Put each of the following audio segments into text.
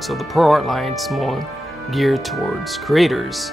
So the Pro Art line is more geared towards creators.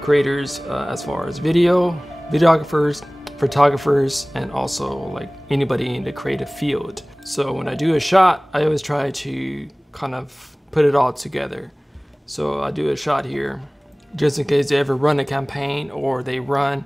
Creators uh, as far as video, videographers, photographers, and also like anybody in the creative field. So when I do a shot, I always try to kind of put it all together. So I do a shot here just in case they ever run a campaign or they run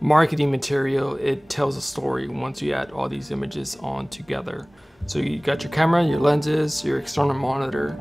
marketing material, it tells a story once you add all these images on together. So you got your camera, your lenses, your external monitor,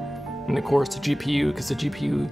and of course the GPU, because the GPU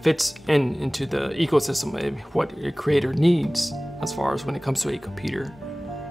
fits in into the ecosystem of what a creator needs as far as when it comes to a computer.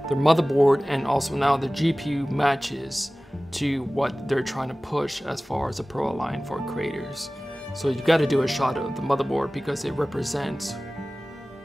Their motherboard and also now the GPU matches to what they're trying to push as far as the pro line for creators. So you got to do a shot of the motherboard because it represents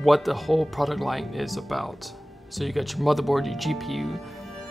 what the whole product line is about. So you got your motherboard, your GPU,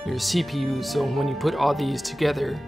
your CPU. So when you put all these together,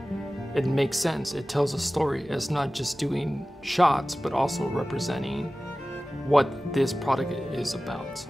it makes sense. It tells a story. It's not just doing shots, but also representing what this product is about.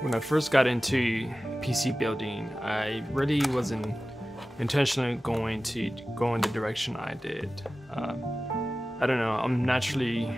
when I first got into PC building, I really wasn't intentionally going to go in the direction I did. Uh, I don't know, I'm naturally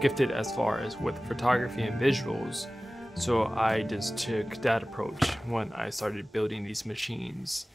gifted as far as with photography and visuals, so I just took that approach when I started building these machines.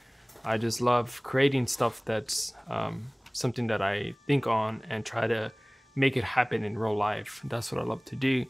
I just love creating stuff that's um, something that I think on and try to make it happen in real life. That's what I love to do.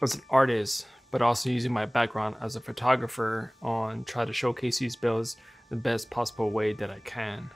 As an artist, but also using my background as a photographer on try to showcase these builds the best possible way that I can.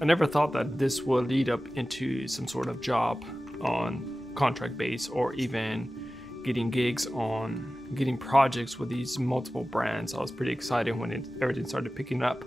I never thought that this would lead up into some sort of job on contract base or even getting gigs on getting projects with these multiple brands. I was pretty excited when it, everything started picking up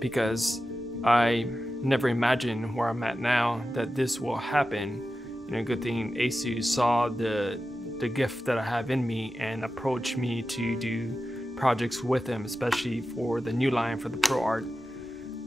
because I never imagined where I'm at now that this will happen. You know, good thing ASUS saw the the gift that I have in me and approached me to do projects with them, especially for the new line for the Pro Art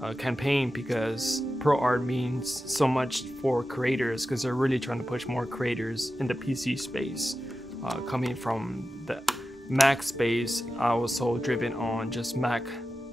uh, campaign because pro art means so much for creators because they're really trying to push more creators in the PC space. Uh, coming from the Mac space, I was so driven on just Mac,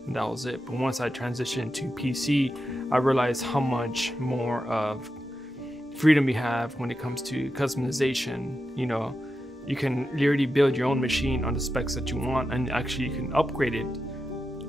and that was it. But once I transitioned to PC, I realized how much more of freedom we have when it comes to customization. You know, you can literally build your own machine on the specs that you want, and actually you can upgrade it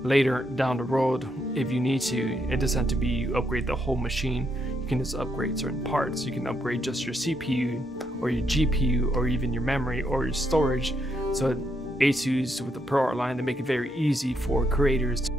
later down the road if you need to. It doesn't have to be you upgrade the whole machine. You can just upgrade certain parts. You can upgrade just your CPU or your GPU or even your memory or your storage. So ASUS with the Pro Art line, they make it very easy for creators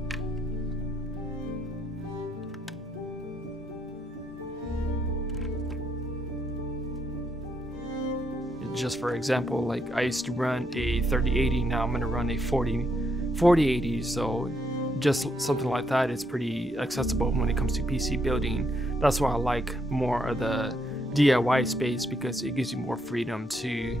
just for example, like I used to run a 3080, now I'm gonna run a 40 4080. So just something like that is pretty accessible when it comes to PC building. That's why I like more of the DIY space because it gives you more freedom to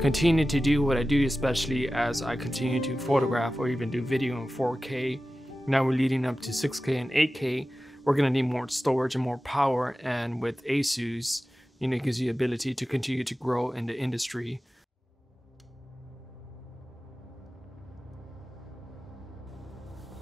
continue to do what I do, especially as I continue to photograph or even do video in 4K. Now we're leading up to 6K and 8K. We're gonna need more storage and more power, and with ASUS, you know, gives you ability to continue to grow in the industry.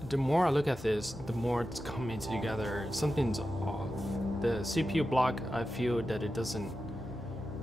The more I look at this, the more it's coming together. Something's off. The CPU block, I feel that it doesn't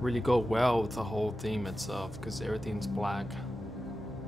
really go well with the whole theme itself because everything's black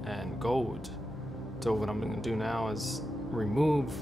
and gold. So what I'm going to do now is remove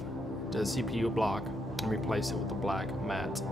the CPU block and replace it with the black matte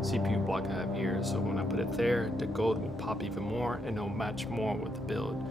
CPU block I have here. So when I put it there, the gold will pop even more and it'll match more with the build.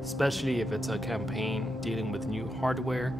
Especially if it's a campaign dealing with new hardware,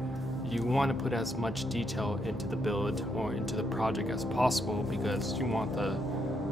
you want to put as much detail into the build or into the project as possible because you want the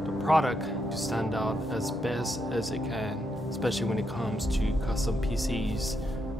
the product to stand out as best as it can, especially when it comes to custom PCs.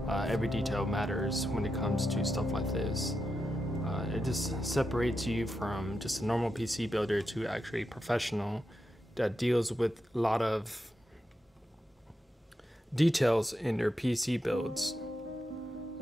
Uh, every detail matters when it comes to stuff like this. It just separates you from just a normal PC builder to actually professional that deals with a lot of details in their PC builds.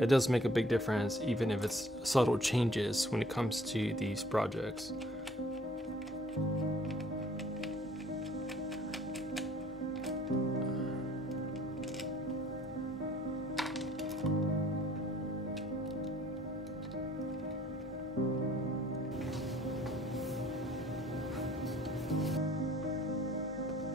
It does make a big difference even if it's subtle changes when it comes to these projects.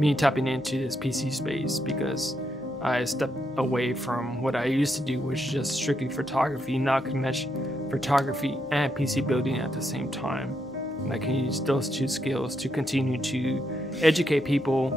Me tapping into this PC space because I stepped away from what I used to do, which is just strictly photography, not can mesh photography and PC building at the same time. And I can use those two skills to continue to educate people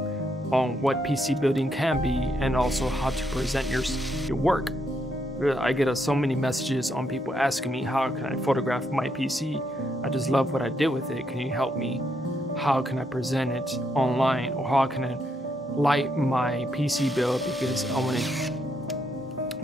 on what PC building can be and also how to present your, your work. I get so many messages on people asking me how can I photograph my PC. I just love what I did with it. Can you help me how can I present it online or how can I light my PC build because I want to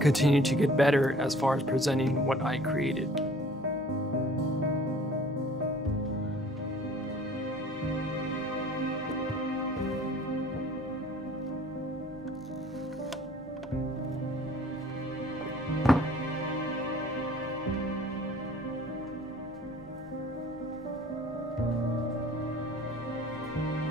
continue to get better as far as presenting what I created.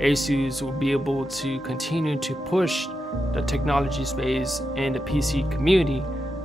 ASUS will be able to continue to push the technology space and the PC community.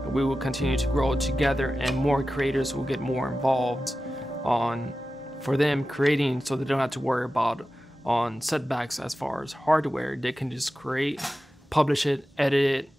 We will continue to grow together and more creators will get more involved on for them creating so they don't have to worry about on setbacks as far as hardware. They can just create, publish it, edit it,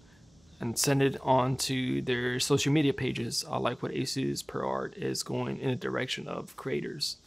and send it on to their social media pages. I like what ASUS ProArt is going in the direction of creators.